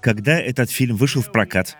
Когда этот фильм вышел в прокат,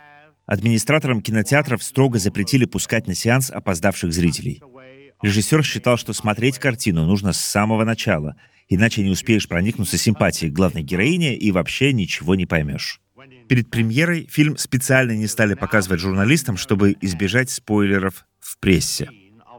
администраторам кинотеатров строго запретили пускать на сеанс опоздавших зрителей. Режиссер считал, что смотреть картину нужно с самого начала, иначе не успеешь проникнуться симпатией главной героине и вообще ничего не поймешь. Перед премьерой фильм специально не стали показывать журналистам, чтобы избежать спойлеров в прессе.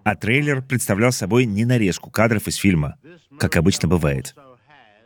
А трейлер представлял собой не нарезку кадров из фильма, как обычно бывает.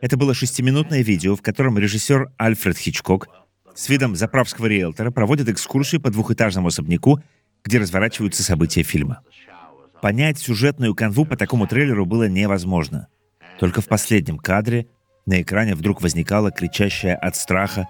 Это было шестиминутное видео, в котором режиссер Альфред Хичкок с видом заправского риэлтора проводит экскурсию по двухэтажному особняку, где разворачиваются события фильма. Понять сюжетную канву по такому трейлеру было невозможно. Только в последнем кадре на экране вдруг возникала кричащая от страха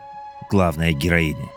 главная героиня.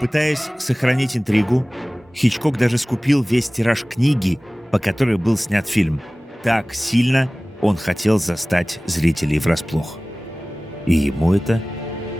Пытаясь сохранить интригу, Хичкок даже скупил весь тираж книги, по которой был снят фильм. Так сильно он хотел застать зрителей врасплох. И ему это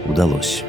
удалось.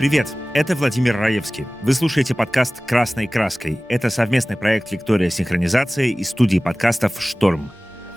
Привет, это Владимир Раевский. Вы слушаете подкаст «Красной краской». Это совместный проект «Виктория Синхронизация» и студии подкастов «Шторм».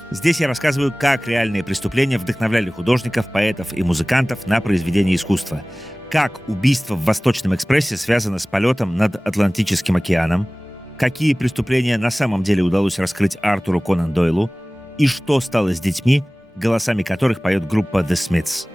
Здесь я рассказываю, как реальные преступления вдохновляли художников, поэтов и музыкантов на произведение искусства. Как убийство в Восточном экспрессе связано с полетом над Атлантическим океаном. Какие преступления на самом деле удалось раскрыть Артуру Конан Дойлу. И что стало с детьми, голосами которых поет группа The Smiths.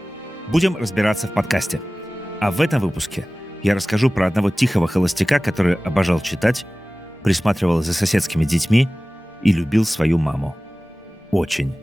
Будем разбираться в подкасте. А в этом выпуске я расскажу про одного тихого холостяка, который обожал читать, присматривал за соседскими детьми и любил свою маму. Очень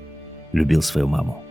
любил свою маму.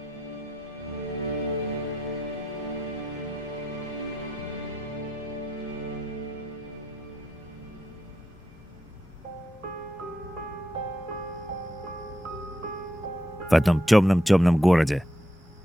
В одном темном-темном городе,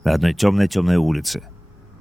на одной темной-темной улице –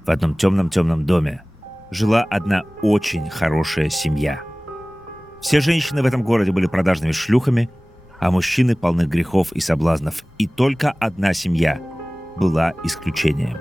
в одном темном-темном доме жила одна очень хорошая семья. Все женщины в этом городе были продажными шлюхами, а мужчины полны грехов и соблазнов. И только одна семья была исключением.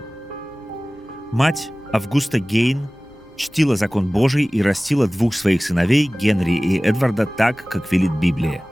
Мать Августа Гейн чтила закон Божий и растила двух своих сыновей, Генри и Эдварда, так, как велит Библия.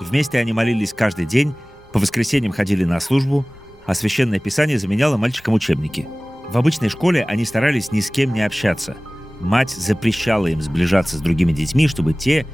Вместе они молились каждый день, по воскресеньям ходили на службу, а священное писание заменяло мальчикам учебники – в обычной школе они старались ни с кем не общаться. Мать запрещала им сближаться с другими детьми, чтобы те,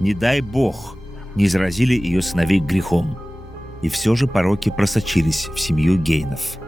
не дай бог, не заразили ее сыновей грехом. И все же пороки просочились в семью Гейнов.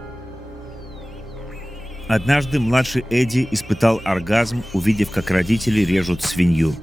Однажды младший Эдди испытал оргазм, увидев, как родители режут свинью.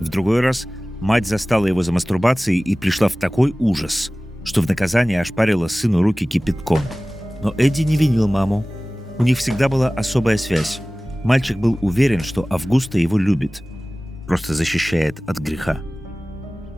В другой раз мать застала его за мастурбацией и пришла в такой ужас, что в наказание ошпарила сыну руки кипятком – но Эдди не винил маму. У них всегда была особая связь. Мальчик был уверен, что Августа его любит. Просто защищает от греха.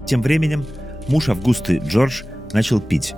Тем временем муж Августы, Джордж, начал пить.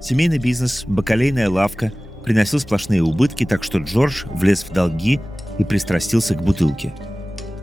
Семейный бизнес, бакалейная лавка приносил сплошные убытки, так что Джордж влез в долги и пристрастился к бутылке.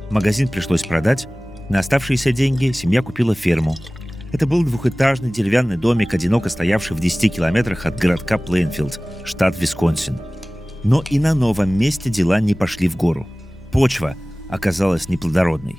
Магазин пришлось продать. На оставшиеся деньги семья купила ферму, это был двухэтажный деревянный домик, одиноко стоявший в 10 километрах от городка Плейнфилд, штат Висконсин. Но и на новом месте дела не пошли в гору. Почва оказалась неплодородной.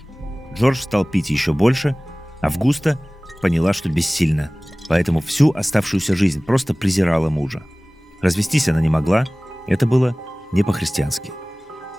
Джордж стал пить еще больше, Августа поняла, что бессильна, поэтому всю оставшуюся жизнь просто презирала мужа. Развестись она не могла, это было не по-христиански.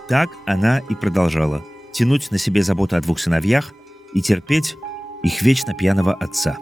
Так она и продолжала тянуть на себе заботу о двух сыновьях и терпеть их вечно пьяного отца.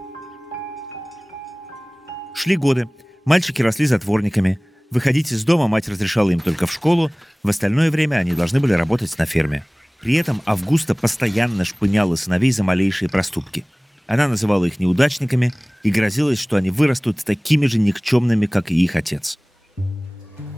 Шли годы. Мальчики росли затворниками. Выходить из дома мать разрешала им только в школу, в остальное время они должны были работать на ферме. При этом Августа постоянно шпыняла сыновей за малейшие проступки. Она называла их неудачниками и грозилась, что они вырастут такими же никчемными, как и их отец.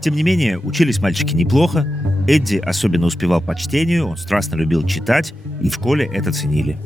Тем не менее, учились мальчики неплохо. Эдди особенно успевал по чтению, он страстно любил читать, и в школе это ценили.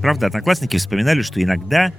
Правда, одноклассники вспоминали, что иногда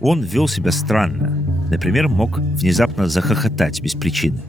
он вел себя странно. Например, мог внезапно захохотать без причины.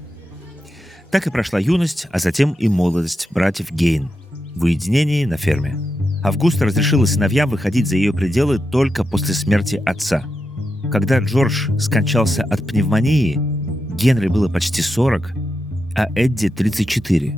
Так и прошла юность, а затем и молодость братьев Гейн в уединении на ферме. Августа разрешила сыновьям выходить за ее пределы только после смерти отца. Когда Джордж скончался от пневмонии, Генри было почти 40, а Эдди 34.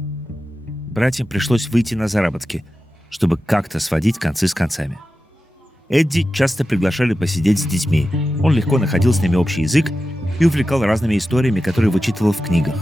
Братьям пришлось выйти на заработки, чтобы как-то сводить концы с концами. Эдди часто приглашали посидеть с детьми. Он легко находил с ними общий язык и увлекал разными историями, которые вычитывал в книгах.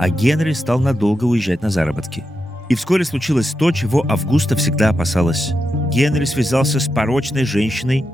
А Генри стал надолго уезжать на заработки. И вскоре случилось то, чего Августа всегда опасалась. Генри связался с порочной женщиной,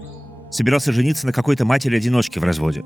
собирался жениться на какой-то матери-одиночке в разводе.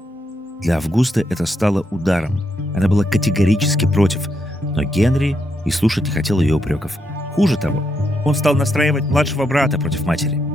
Для Августа это стало ударом. Она была категорически против, но Генри и слушать не хотел ее упреков. Хуже того, он стал настраивать младшего брата против матери.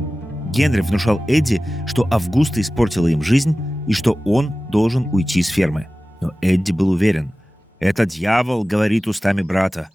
Генри внушал Эдди, что Августа испортила им жизнь и что он должен уйти с фермы. Но Эдди был уверен. «Это дьявол говорит устами брата».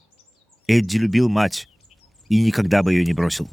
Эдди любил мать и никогда бы ее не бросил.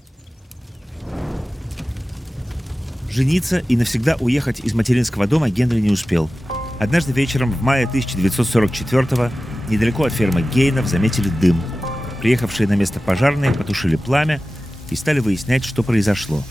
Жениться и навсегда уехать из материнского дома Генри не успел. Однажды вечером в мае 1944-го недалеко от фермы Гейнов заметили дым. Приехавшие на место пожарные потушили пламя и стали выяснять, что произошло.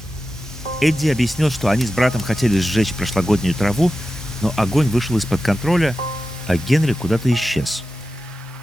Эдди объяснил, что они с братом хотели сжечь прошлогоднюю траву, но огонь вышел из-под контроля, а Генри куда-то исчез.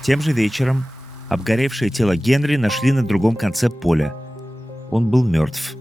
Тем же вечером обгоревшее тело Генри нашли на другом конце поля. Он был мертв.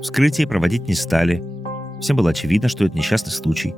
Вскрытие проводить не стали – Всем было очевидно, что это несчастный случай.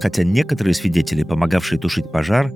Хотя некоторые свидетели, помогавшие тушить пожар,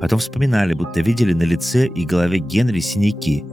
потом вспоминали, будто видели на лице и голове Генри синяки.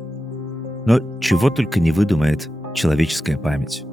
Но чего только не выдумает человеческая память.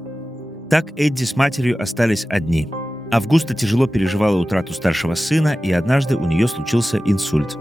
Так Эдди с матерью остались одни. Августа тяжело переживала утрату старшего сына, и однажды у нее случился инсульт.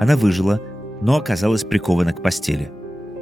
Она выжила, но оказалась прикована к постели.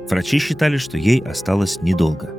Врачи считали, что ей осталось недолго.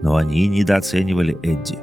Но они недооценивали Эдди.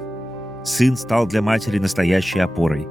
Сын стал для матери настоящей опорой.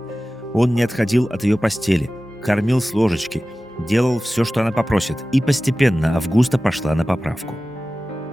Он не отходил от ее постели, кормил с ложечки, делал все, что она попросит, и постепенно Августа пошла на поправку.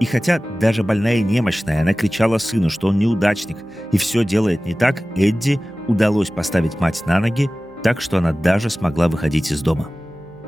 И хотя даже больная и немощная, она кричала сыну, что он неудачник и все делает не так, Эдди удалось поставить мать на ноги, так что она даже смогла выходить из дома.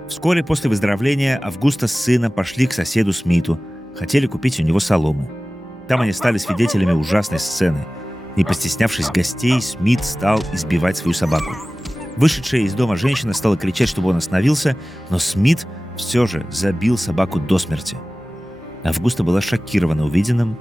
Вскоре после выздоровления Августа с сыном пошли к соседу Смиту, хотели купить у него соломы. Там они стали свидетелями ужасной сцены – не постеснявшись гостей, Смит стал избивать свою собаку. Вышедшая из дома женщина стала кричать, чтобы он остановился, но Смит все же забил собаку до смерти. Августа была шокирована увиденным,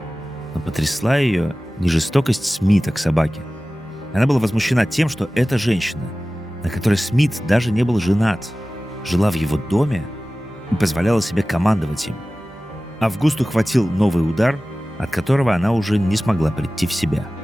но потрясла ее не жестокость Смита к собаке. Она была возмущена тем, что эта женщина, на которой Смит даже не был женат, жила в его доме и позволяла себе командовать им. Августу хватил новый удар, от которого она уже не смогла прийти в себя –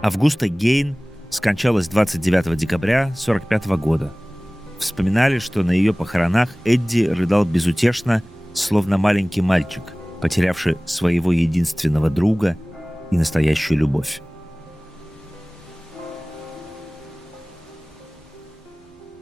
Августа Гейн скончалась 29 декабря 1945 года. Вспоминали, что на ее похоронах Эдди рыдал безутешно, словно маленький мальчик, потерявший своего единственного друга и настоящую любовь.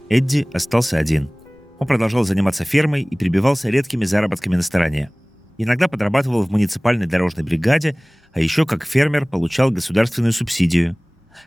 Эдди остался один. Он продолжал заниматься фермой и прибивался редкими заработками на стороне – Иногда подрабатывал в муниципальной дорожной бригаде, а еще как фермер получал государственную субсидию.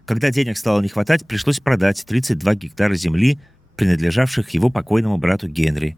Когда денег стало не хватать, пришлось продать 32 гектара земли, принадлежавших его покойному брату Генри.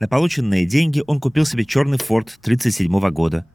На полученные деньги он купил себе черный форт 37 года.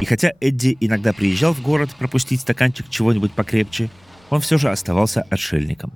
И хотя Эдди иногда приезжал в город пропустить стаканчик чего-нибудь покрепче, он все же оставался отшельником.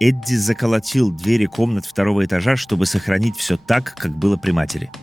Эдди заколотил двери комнат второго этажа, чтобы сохранить все так, как было при матери –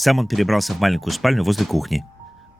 сам он перебрался в маленькую спальню возле кухни.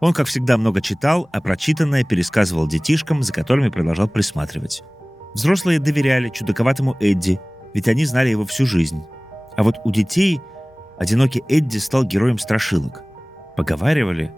Он, как всегда, много читал, а прочитанное пересказывал детишкам, за которыми продолжал присматривать. Взрослые доверяли чудаковатому Эдди, ведь они знали его всю жизнь. А вот у детей одинокий Эдди стал героем страшилок. Поговаривали,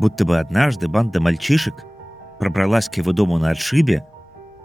будто бы однажды банда мальчишек пробралась к его дому на отшибе,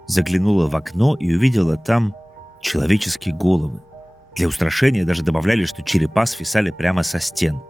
заглянула в окно и увидела там человеческие головы. Для устрашения даже добавляли, что черепа свисали прямо со стен.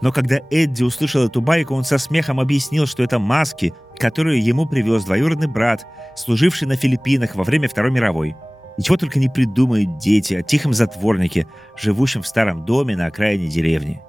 Но когда Эдди услышал эту байку, он со смехом объяснил, что это маски, которые ему привез двоюродный брат, служивший на Филиппинах во время Второй мировой. И чего только не придумают дети о тихом затворнике, живущем в старом доме на окраине деревни.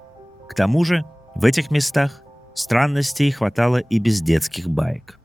К тому же, в этих местах странностей хватало и без детских баек.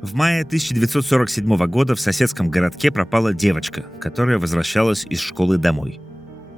В мае 1947 года в соседском городке пропала девочка, которая возвращалась из школы домой.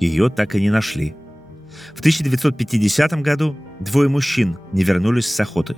Ее так и не нашли. В 1950 году двое мужчин не вернулись с охоты.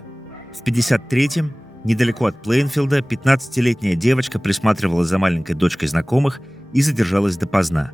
В 1953-м Недалеко от Плейнфилда 15-летняя девочка присматривала за маленькой дочкой знакомых и задержалась допоздна.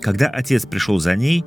Когда отец пришел за ней,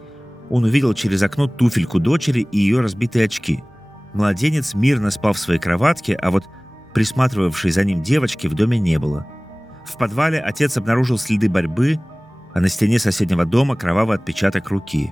он увидел через окно туфельку дочери и ее разбитые очки. Младенец мирно спал в своей кроватке, а вот присматривавшей за ним девочки в доме не было. В подвале отец обнаружил следы борьбы, а на стене соседнего дома кровавый отпечаток руки.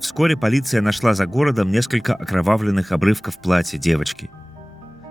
Вскоре полиция нашла за городом несколько окровавленных обрывков платья девочки.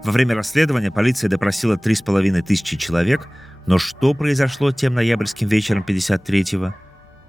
Во время расследования полиция допросила три с половиной тысячи человек, но что произошло тем ноябрьским вечером 53-го,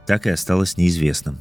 так и осталось неизвестным.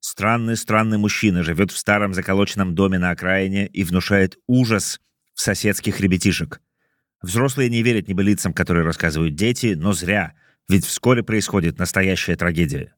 Странный-странный мужчина живет в старом заколоченном доме на окраине и внушает ужас в соседских ребятишек. Взрослые не верят небылицам, которые рассказывают дети, но зря, ведь вскоре происходит настоящая трагедия.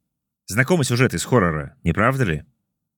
Знакомый сюжет из хоррора, не правда ли?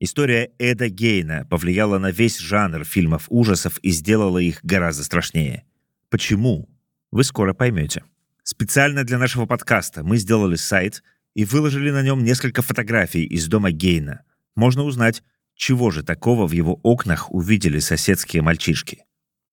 История Эда Гейна повлияла на весь жанр фильмов ужасов и сделала их гораздо страшнее. Почему? Вы скоро поймете. Специально для нашего подкаста мы сделали сайт — и выложили на нем несколько фотографий из дома Гейна. Можно узнать, чего же такого в его окнах увидели соседские мальчишки.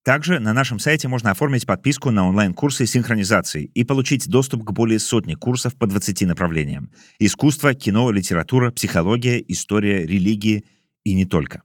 Также на нашем сайте можно оформить подписку на онлайн-курсы синхронизации и получить доступ к более сотни курсов по 20 направлениям. Искусство, кино, литература, психология, история, религии и не только.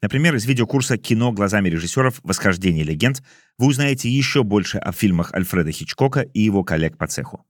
Например, из видеокурса «Кино глазами режиссеров. Восхождение легенд» вы узнаете еще больше о фильмах Альфреда Хичкока и его коллег по цеху.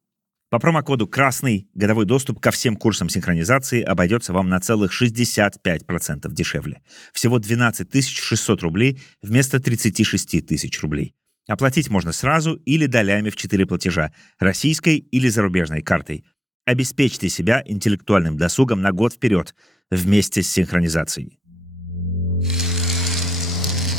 По промокоду «Красный» годовой доступ ко всем курсам синхронизации обойдется вам на целых 65% дешевле. Всего 12 600 рублей вместо 36 тысяч рублей. Оплатить можно сразу или долями в 4 платежа, российской или зарубежной картой. Обеспечьте себя интеллектуальным досугом на год вперед вместе с синхронизацией.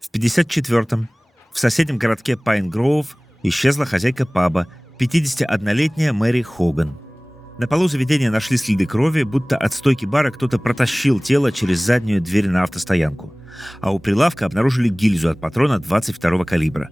В 54-м в соседнем городке Пайн-Гроув исчезла хозяйка паба, 51-летняя Мэри Хоган. На полу заведения нашли следы крови, будто от стойки бара кто-то протащил тело через заднюю дверь на автостоянку. А у прилавка обнаружили гильзу от патрона 22 калибра.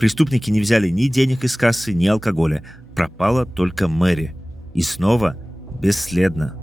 Преступники не взяли ни денег из кассы, ни алкоголя. Пропала только Мэри. И снова бесследно.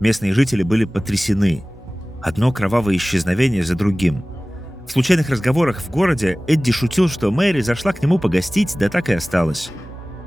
Местные жители были потрясены. Одно кровавое исчезновение за другим – в случайных разговорах в городе Эдди шутил, что Мэри зашла к нему погостить, да так и осталась.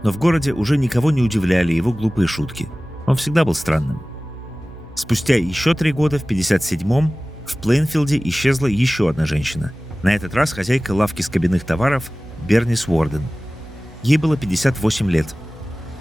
Но в городе уже никого не удивляли его глупые шутки. Он всегда был странным. Спустя еще три года, в 57-м, в Плейнфилде исчезла еще одна женщина. На этот раз хозяйка лавки с кабинных товаров Бернис Уорден. Ей было 58 лет.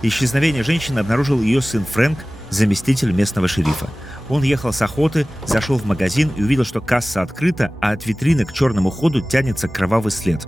Исчезновение женщины обнаружил ее сын Фрэнк, заместитель местного шерифа. Он ехал с охоты, зашел в магазин и увидел, что касса открыта, а от витрины к черному ходу тянется кровавый след.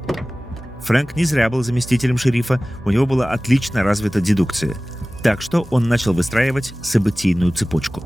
Фрэнк не зря был заместителем шерифа, у него была отлично развита дедукция. Так что он начал выстраивать событийную цепочку.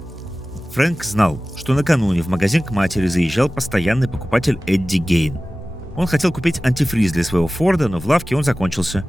Фрэнк знал, что накануне в магазин к матери заезжал постоянный покупатель Эдди Гейн. Он хотел купить антифриз для своего Форда, но в лавке он закончился.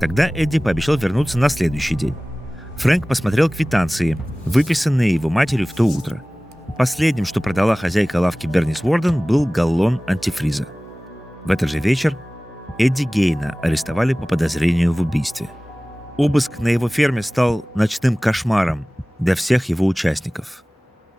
Тогда Эдди пообещал вернуться на следующий день. Фрэнк посмотрел квитанции, выписанные его матерью в то утро. Последним, что продала хозяйка лавки Бернис Уорден, был галлон антифриза. В этот же вечер Эдди Гейна арестовали по подозрению в убийстве. Обыск на его ферме стал ночным кошмаром для всех его участников.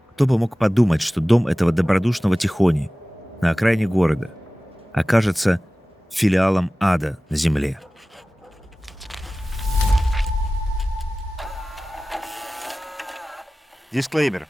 Кто бы мог подумать, что дом этого добродушного Тихони на окраине города окажется филиалом ада на земле. Дисклеймер.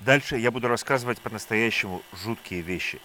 Дальше я буду рассказывать по-настоящему жуткие вещи.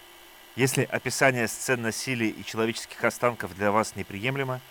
Если описание сцен насилия и человеческих останков для вас неприемлемо,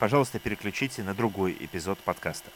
пожалуйста, переключите на другой эпизод подкаста.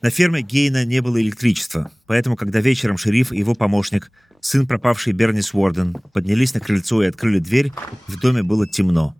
На ферме Гейна не было электричества, поэтому, когда вечером шериф и его помощник, сын пропавший Бернис Уорден, поднялись на крыльцо и открыли дверь, в доме было темно.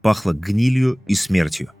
Пахло гнилью и смертью.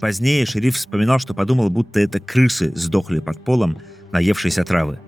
Позднее шериф вспоминал, что подумал, будто это крысы сдохли под полом, наевшиеся травы,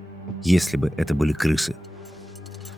если бы это были крысы.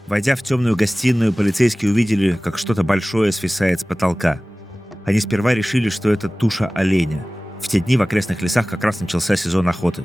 Войдя в темную гостиную, полицейские увидели, как что-то большое свисает с потолка. Они сперва решили, что это туша оленя. В те дни в окрестных лесах как раз начался сезон охоты.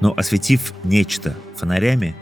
Но осветив нечто фонарями,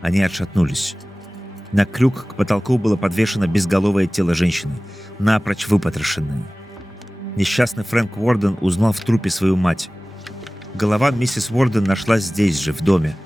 они отшатнулись. На крюк к потолку было подвешено безголовое тело женщины, напрочь выпотрошенное. Несчастный Фрэнк Уорден узнал в трупе свою мать. Голова миссис Уорден нашлась здесь же, в доме.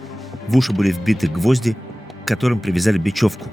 В уши были вбиты гвозди, к которым привязали бечевку.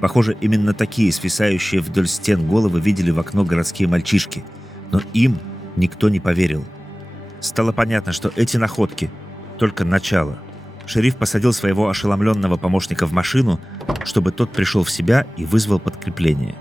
Похоже, именно такие свисающие вдоль стен головы видели в окно городские мальчишки. Но им никто не поверил. Стало понятно, что эти находки — только начало. Шериф посадил своего ошеломленного помощника в машину, чтобы тот пришел в себя и вызвал подкрепление.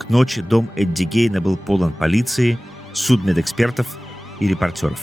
К ночи дом Эдди Гейна был полон полиции, судмедэкспертов и репортеров.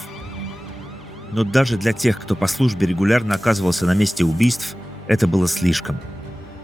Но даже для тех, кто по службе регулярно оказывался на месте убийств, это было слишком.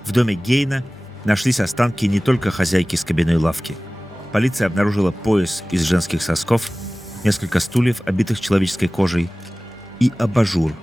В доме Гейна нашлись останки не только хозяйки с кабиной лавки. Полиция обнаружила пояс из женских сосков, несколько стульев, обитых человеческой кожей, и абажур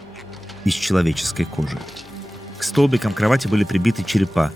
из человеческой кожи. К столбикам кровати были прибиты черепа.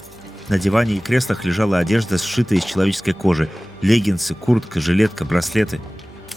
На диване и креслах лежала одежда, сшитая из человеческой кожи. Леггинсы, куртка, жилетка, браслеты.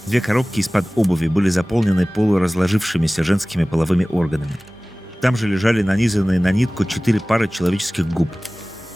Две коробки из-под обуви были заполнены полуразложившимися женскими половыми органами. Там же лежали нанизанные на нитку четыре пары человеческих губ.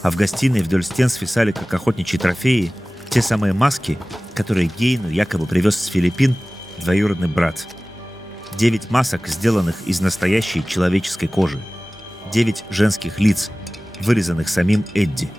А в гостиной вдоль стен свисали, как охотничьи трофеи, те самые маски, которые Гейну якобы привез с Филиппин двоюродный брат. Девять масок, сделанных из настоящей человеческой кожи. Девять женских лиц, вырезанных самим Эдди.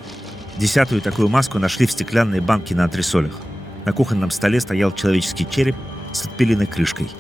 Десятую такую маску нашли в стеклянной банке на антресолях. На кухонном столе стоял человеческий череп с отпиленной крышкой.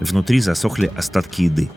Внутри засохли остатки еды.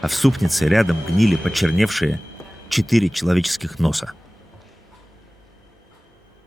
А в супнице рядом гнили почерневшие четыре человеческих носа.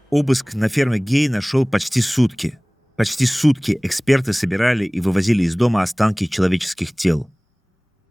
Обыск на ферме Гей нашел почти сутки. Почти сутки эксперты собирали и вывозили из дома останки человеческих тел.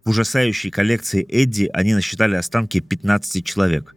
В ужасающей коллекции Эдди они насчитали останки 15 человек.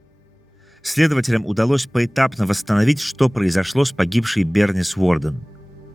Следователям удалось поэтапно восстановить, что произошло с погибшей Бернис Уорден.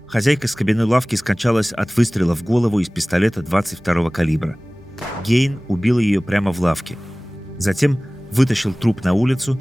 Хозяйка с кабиной лавки скончалась от выстрела в голову из пистолета 22 калибра. Гейн убил ее прямо в лавке. Затем вытащил труп на улицу,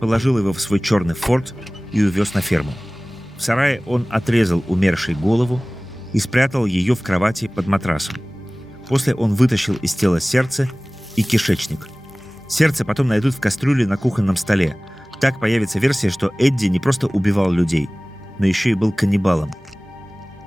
положил его в свой черный форт и увез на ферму. В сарае он отрезал умершей голову и спрятал ее в кровати под матрасом. После он вытащил из тела сердце и кишечник. Сердце потом найдут в кастрюле на кухонном столе. Так появится версия, что Эдди не просто убивал людей, но еще и был каннибалом.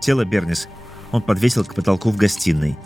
Тело Бернис он подвесил к потолку в гостиной,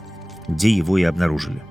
где его и обнаружили.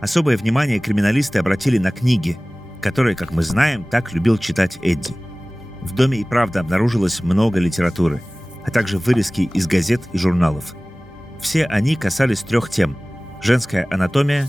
Особое внимание криминалисты обратили на книги, которые, как мы знаем, так любил читать Эдди – в доме и правда обнаружилось много литературы, а также вырезки из газет и журналов. Все они касались трех тем – женская анатомия,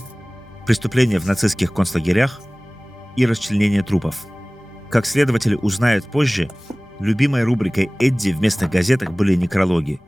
преступления в нацистских концлагерях и расчленение трупов. Как следователи узнают позже, любимой рубрикой Эдди в местных газетах были некрологи.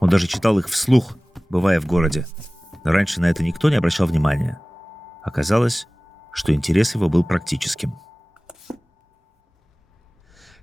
Он даже читал их вслух, бывая в городе. Но раньше на это никто не обращал внимания. Оказалось, что интерес его был практическим –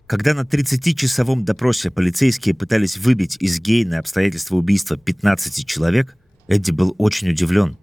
когда на 30-часовом допросе полицейские пытались выбить из Гейна обстоятельства убийства 15 человек, Эдди был очень удивлен.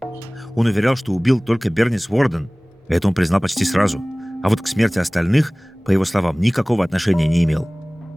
Он уверял, что убил только Бернис Уорден. Это он признал почти сразу. А вот к смерти остальных, по его словам, никакого отношения не имел.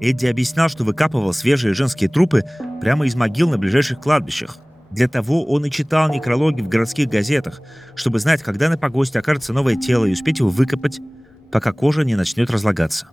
Эдди объяснял, что выкапывал свежие женские трупы прямо из могил на ближайших кладбищах. Для того он и читал некрологи в городских газетах, чтобы знать, когда на погосте окажется новое тело и успеть его выкопать, пока кожа не начнет разлагаться.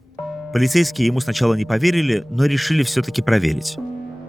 Полицейские ему сначала не поверили, но решили все-таки проверить.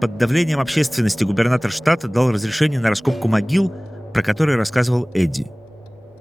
Под давлением общественности губернатор штата дал разрешение на раскопку могил, про которые рассказывал Эдди.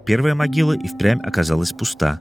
Первая могила и впрямь оказалась пуста.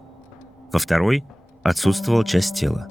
Во второй отсутствовала часть тела.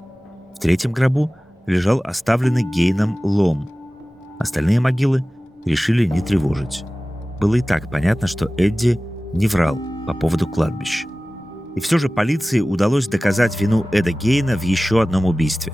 В третьем гробу лежал оставленный Гейном лом. Остальные могилы решили не тревожить. Было и так понятно, что Эдди не врал по поводу кладбища. И все же полиции удалось доказать вину Эда Гейна в еще одном убийстве.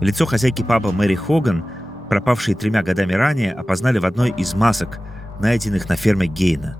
Лицо хозяйки паба Мэри Хоган, пропавшей тремя годами ранее, опознали в одной из масок, найденных на ферме Гейна.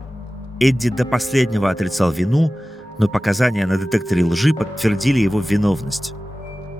Эдди до последнего отрицал вину, но показания на детекторе лжи подтвердили его виновность.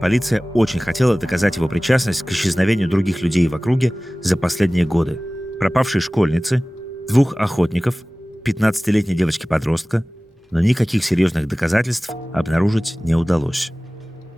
Полиция очень хотела доказать его причастность к исчезновению других людей в округе за последние годы. Пропавшей школьницы, двух охотников, 15-летней девочки-подростка – но никаких серьезных доказательств обнаружить не удалось.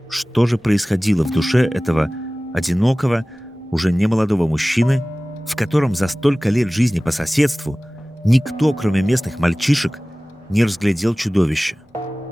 Что же происходило в душе этого одинокого, уже немолодого мужчины, в котором за столько лет жизни по соседству никто, кроме местных мальчишек, не разглядел чудовище?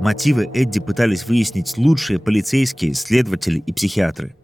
Мотивы Эдди пытались выяснить лучшие полицейские, следователи и психиатры.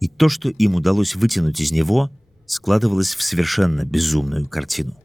И то, что им удалось вытянуть из него, складывалось в совершенно безумную картину.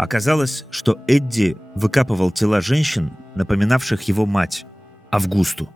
Оказалось, что Эдди выкапывал тела женщин, напоминавших его мать, Августу.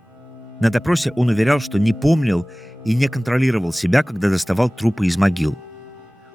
На допросе он уверял, что не помнил и не контролировал себя, когда доставал трупы из могил.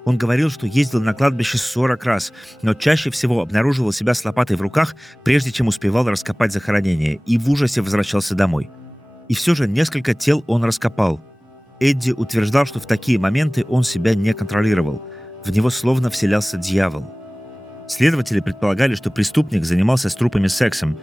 Он говорил, что ездил на кладбище 40 раз, но чаще всего обнаруживал себя с лопатой в руках, прежде чем успевал раскопать захоронение, и в ужасе возвращался домой. И все же несколько тел он раскопал. Эдди утверждал, что в такие моменты он себя не контролировал. В него словно вселялся дьявол – Следователи предполагали, что преступник занимался с трупами сексом,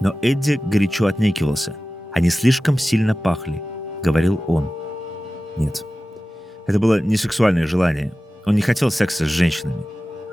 но Эдди горячо отнекивался. «Они слишком сильно пахли», — говорил он. Нет, это было не сексуальное желание. Он не хотел секса с женщинами.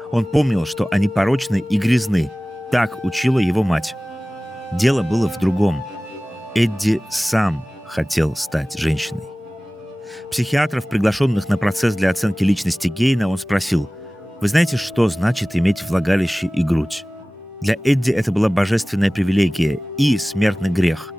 Он помнил, что они порочны и грязны. Так учила его мать. Дело было в другом. Эдди сам хотел стать женщиной. Психиатров, приглашенных на процесс для оценки личности Гейна, он спросил, вы знаете, что значит иметь влагалище и грудь? Для Эдди это была божественная привилегия и смертный грех.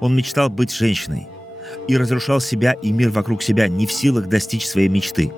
Он мечтал быть женщиной и разрушал себя и мир вокруг себя, не в силах достичь своей мечты.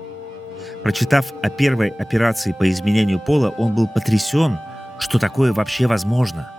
Прочитав о первой операции по изменению пола, он был потрясен, что такое вообще возможно.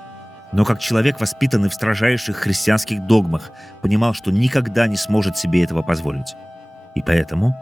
Но как человек, воспитанный в строжайших христианских догмах, понимал, что никогда не сможет себе этого позволить. И поэтому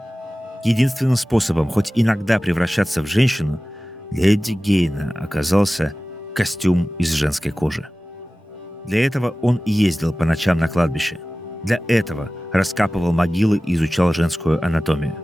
Единственным способом хоть иногда превращаться в женщину для Эдди Гейна оказался костюм из женской кожи. Для этого он ездил по ночам на кладбище. Для этого раскапывал могилы и изучал женскую анатомию.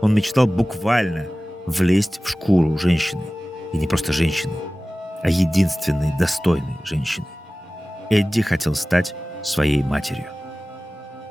Он мечтал буквально влезть в шкуру женщины. И не просто женщины, а единственной достойной женщины. Эдди хотел стать своей матерью.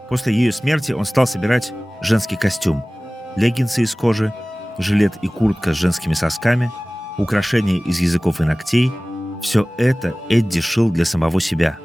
После ее смерти он стал собирать женский костюм – леггинсы из кожи, жилет и куртка с женскими сосками, украшения из языков и ногтей – все это Эдди шил для самого себя.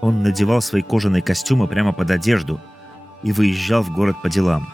Он надевал свои кожаные костюмы прямо под одежду и выезжал в город по делам.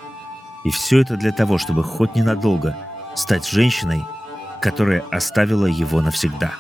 И все это для того, чтобы хоть ненадолго стать женщиной, которая оставила его навсегда.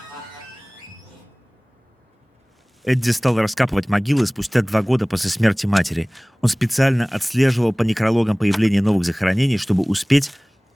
Эдди стал раскапывать могилы спустя два года после смерти матери. Он специально отслеживал по некрологам появление новых захоронений, чтобы успеть,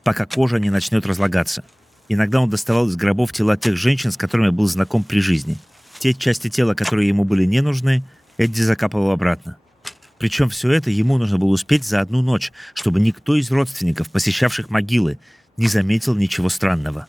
пока кожа не начнет разлагаться. Иногда он доставал из гробов тела тех женщин, с которыми был знаком при жизни. Те части тела, которые ему были не нужны, Эдди закапывал обратно. Причем все это ему нужно было успеть за одну ночь, чтобы никто из родственников, посещавших могилы, не заметил ничего странного.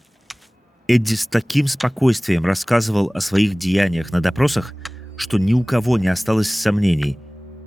Эдди с таким спокойствием рассказывал о своих деяниях на допросах, что ни у кого не осталось сомнений.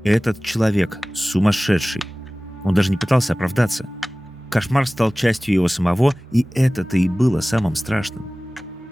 Этот человек сумасшедший. Он даже не пытался оправдаться. Кошмар стал частью его самого, и это-то и было самым страшным.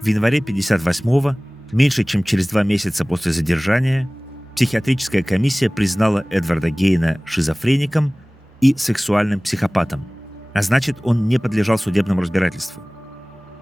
В январе 58-го, меньше чем через два месяца после задержания, психиатрическая комиссия признала Эдварда Гейна шизофреником и сексуальным психопатом, а значит, он не подлежал судебному разбирательству –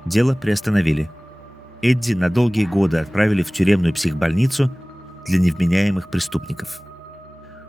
дело приостановили. Эдди на долгие годы отправили в тюремную психбольницу для невменяемых преступников.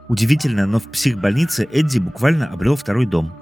Удивительно, но в психбольнице Эдди буквально обрел второй дом.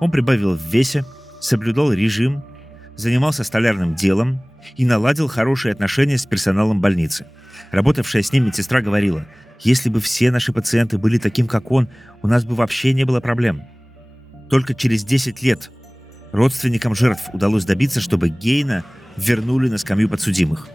Он прибавил в весе, соблюдал режим, занимался столярным делом и наладил хорошие отношения с персоналом больницы. Работавшая с ним медсестра говорила, если бы все наши пациенты были таким, как он, у нас бы вообще не было проблем. Только через 10 лет Родственникам жертв удалось добиться, чтобы Гейна вернули на скамью подсудимых.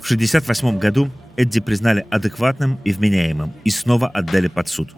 В 1968 году Эдди признали адекватным и вменяемым и снова отдали под суд.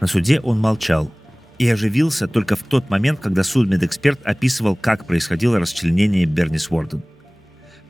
На суде он молчал и оживился только в тот момент, когда судмедэксперт описывал, как происходило расчленение Бернис Уорден.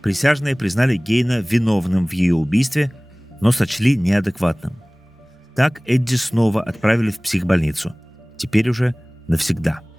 Присяжные признали Гейна виновным в ее убийстве, но сочли неадекватным. Так Эдди снова отправили в психбольницу. Теперь уже навсегда –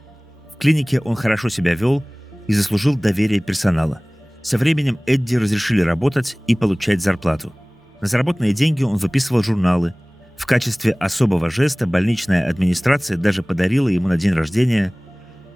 клинике он хорошо себя вел и заслужил доверие персонала. Со временем Эдди разрешили работать и получать зарплату. На заработанные деньги он выписывал журналы. В качестве особого жеста больничная администрация даже подарила ему на день рождения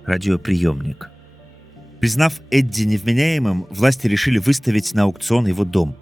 радиоприемник. Признав Эдди невменяемым, власти решили выставить на аукцион его дом.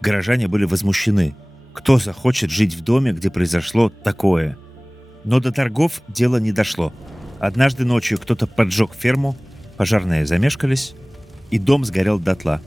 Горожане были возмущены. Кто захочет жить в доме, где произошло такое? Но до торгов дело не дошло – Однажды ночью кто-то поджег ферму, пожарные замешкались, и дом сгорел дотла.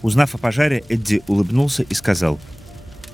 Узнав о пожаре, Эдди улыбнулся и сказал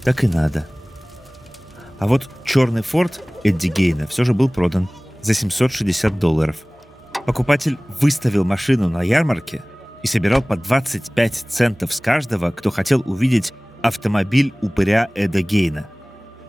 «Так и надо». А вот черный форт Эдди Гейна все же был продан за 760 долларов. Покупатель выставил машину на ярмарке и собирал по 25 центов с каждого, кто хотел увидеть автомобиль упыря Эда Гейна.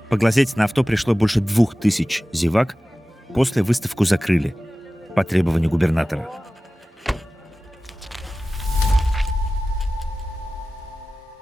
Поглазеть на авто пришло больше двух тысяч зевак, после выставку закрыли по требованию губернатора.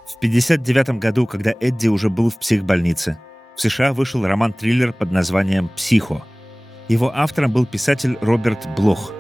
В 1959 году, когда Эдди уже был в психбольнице, в США вышел роман-триллер под названием «Психо». Его автором был писатель Роберт Блох.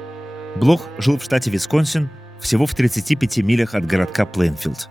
Блох жил в штате Висконсин, всего в 35 милях от городка Плейнфилд.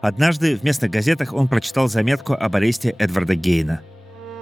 Однажды в местных газетах он прочитал заметку об аресте Эдварда Гейна.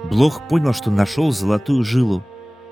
Блох понял, что нашел золотую жилу.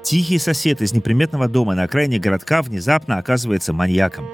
Тихий сосед из неприметного дома на окраине городка внезапно оказывается маньяком.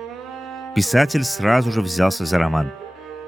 Писатель сразу же взялся за роман.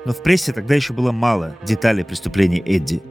Но в прессе тогда еще было мало деталей преступлений Эдди.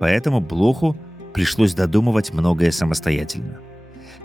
Поэтому Блоху пришлось додумывать многое самостоятельно.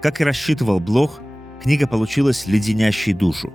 Как и рассчитывал Блох, книга получилась леденящей душу.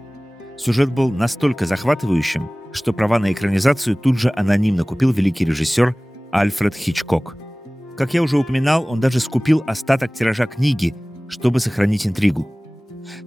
Сюжет был настолько захватывающим, что права на экранизацию тут же анонимно купил великий режиссер Альфред Хичкок. Как я уже упоминал, он даже скупил остаток тиража книги, чтобы сохранить интригу.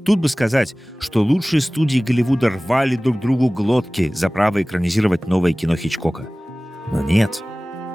Тут бы сказать, что лучшие студии Голливуда рвали друг другу глотки за право экранизировать новое кино Хичкока. Но нет.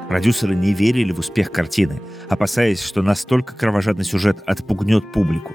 Продюсеры не верили в успех картины, опасаясь, что настолько кровожадный сюжет отпугнет публику.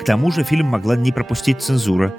К тому же фильм могла не пропустить цензура.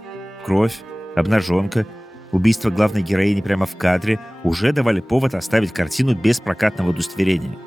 Кровь, обнаженка, убийство главной героини прямо в кадре уже давали повод оставить картину без прокатного удостоверения.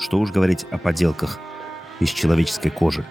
Что уж говорить о поделках из человеческой кожи.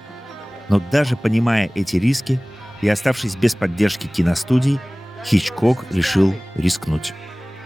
Но даже понимая эти риски и оставшись без поддержки киностудий, Хичкок решил рискнуть.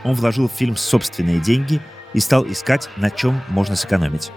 Он вложил в фильм собственные деньги и стал искать, на чем можно сэкономить.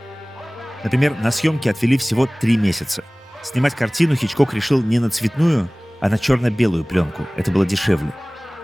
Например, на съемки отвели всего три месяца. Снимать картину Хичкок решил не на цветную, а на черно-белую пленку. Это было дешевле.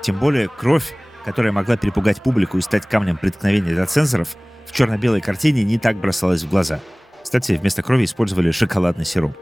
Тем более кровь, которая могла перепугать публику и стать камнем преткновения для цензоров, в черно-белой картине не так бросалась в глаза. Кстати, вместо крови использовали шоколадный сироп.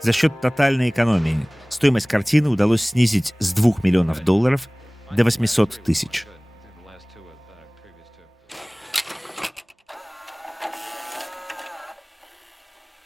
За счет тотальной экономии стоимость картины удалось снизить с 2 миллионов долларов до 800 тысяч.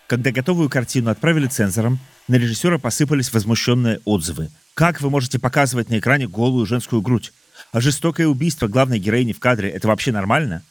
Когда готовую картину отправили цензорам, на режиссера посыпались возмущенные отзывы. Как вы можете показывать на экране голую женскую грудь? А жестокое убийство главной героини в кадре — это вообще нормально?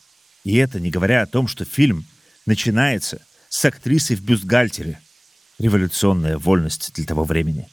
И это не говоря о том, что фильм начинается с актрисы в бюстгальтере — революционная вольность для того времени.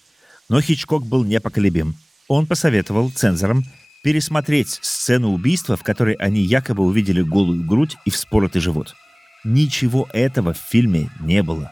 Но Хичкок был непоколебим. Он посоветовал цензорам пересмотреть сцену убийства, в которой они якобы увидели голую грудь и вспоротый живот. Ничего этого в фильме не было.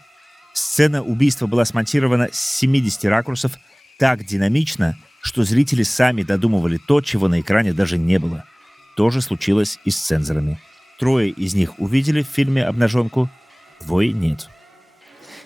Сцена убийства была смонтирована с 70 ракурсов так динамично, что зрители сами додумывали то, чего на экране даже не было. То же случилось и с цензорами. Трое из них увидели в фильме обнаженку, двое нет.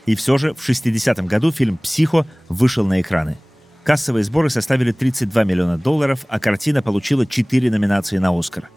И все же в 60-м году фильм «Психо» вышел на экраны. Кассовые сборы составили 32 миллиона долларов, а картина получила 4 номинации на «Оскар».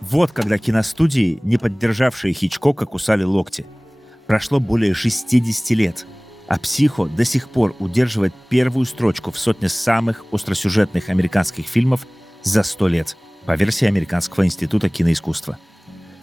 Вот когда киностудии, не поддержавшие Хичкока, кусали локти. Прошло более 60 лет, а «Психо» до сих пор удерживает первую строчку в сотне самых остросюжетных американских фильмов за 100 лет, по версии Американского института киноискусства.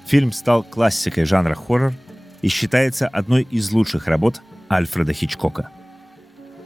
Фильм стал классикой жанра хоррор – и считается одной из лучших работ Альфреда Хичкока.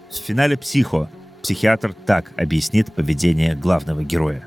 В финале «Психо» психиатр так объяснит поведение главного героя.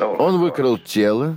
Он выкрал тело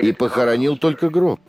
и похоронил только гроб.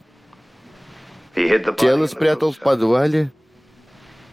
Тело спрятал в подвале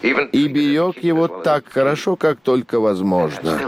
и берег его так хорошо, как только возможно.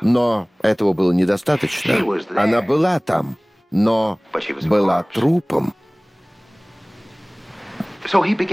Но этого было недостаточно. Она была там, но была трупом.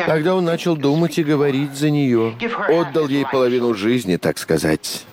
Тогда он начал думать и говорить за нее. Отдал ей половину жизни, так сказать.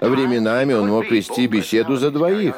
Временами он мог вести беседу за двоих.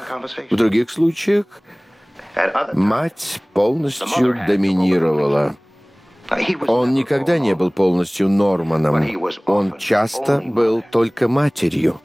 В других случаях мать полностью доминировала. Он никогда не был полностью Норманом. Он часто был только матерью.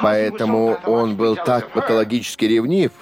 Поэтому он был так патологически ревнив,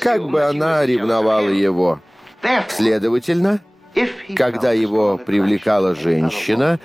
как бы она ревновала его. Следовательно, когда его привлекала женщина,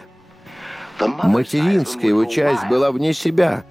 материнская его часть была вне себя.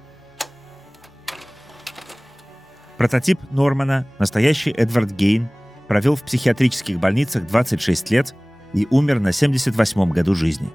Прототип Нормана, настоящий Эдвард Гейн, провел в психиатрических больницах 26 лет и умер на 78-м году жизни.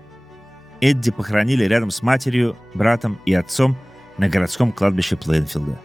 Эдди похоронили рядом с матерью, братом и отцом на городском кладбище Плейнфилда.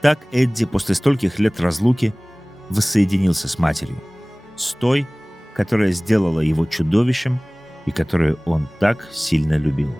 Так Эдди после стольких лет разлуки воссоединился с матерью, с той, которая сделала его чудовищем и которую он так сильно любил.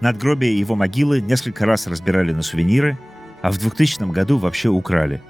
Надгробие его могилы несколько раз разбирали на сувениры, а в 2000 году вообще украли.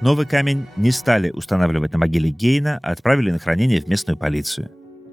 Новый камень не стали устанавливать на могиле Гейна, а отправили на хранение в местную полицию.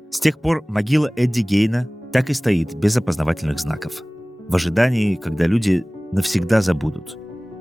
С тех пор могила Эдди Гейна так и стоит без опознавательных знаков, в ожидании, когда люди навсегда забудут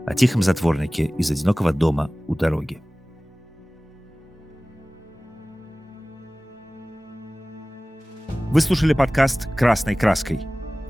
о тихом затворнике из одинокого дома у дороги. Вы слушали подкаст «Красной краской».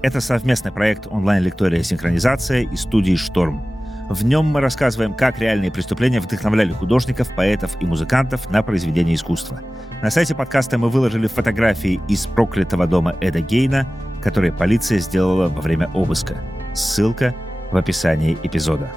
Это совместный проект онлайн-лектория «Синхронизация» и студии «Шторм». В нем мы рассказываем, как реальные преступления вдохновляли художников, поэтов и музыкантов на произведение искусства. На сайте подкаста мы выложили фотографии из проклятого дома Эда Гейна, которые полиция сделала во время обыска. Ссылка в описании эпизода.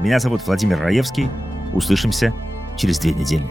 Меня зовут Владимир Раевский. Услышимся через две недели.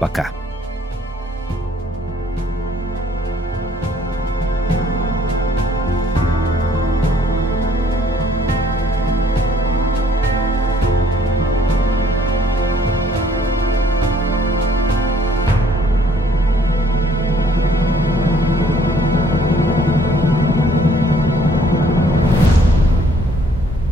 Пока.